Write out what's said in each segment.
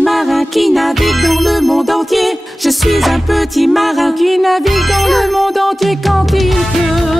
marin qui navigue dans le monde entier. Je suis un petit marin qui navigue dans le monde entier quand il pleut.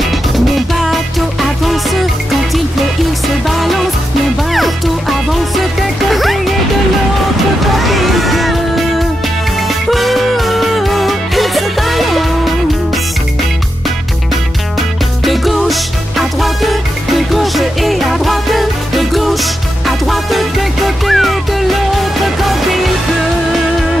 À droite, de gauche et à droite, de gauche à droite, d'un côté et de l'autre quand il pleut.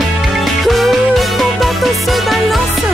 mon bateau se balance.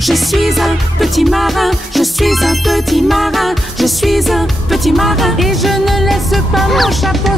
Je suis un petit marin, je suis un petit marin, je suis un petit marin et je ne laisse pas mon chapeau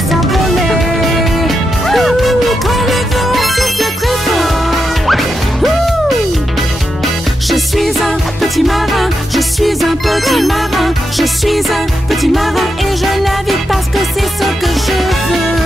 je suis un petit marin et je navigue parce que c'est ce que je veux.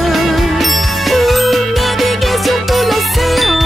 Naviguer sur tout l'océan.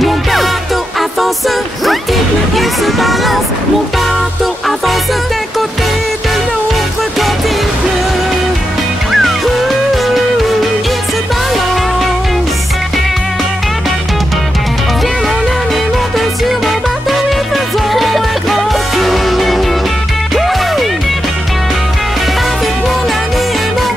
Mon bateau avance, pleut, il se balance. Mon bateau avance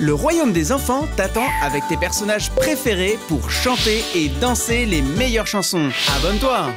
Le royaume des enfants t'attend avec tes personnages préférés pour chanter et danser les meilleures chansons. Abonne-toi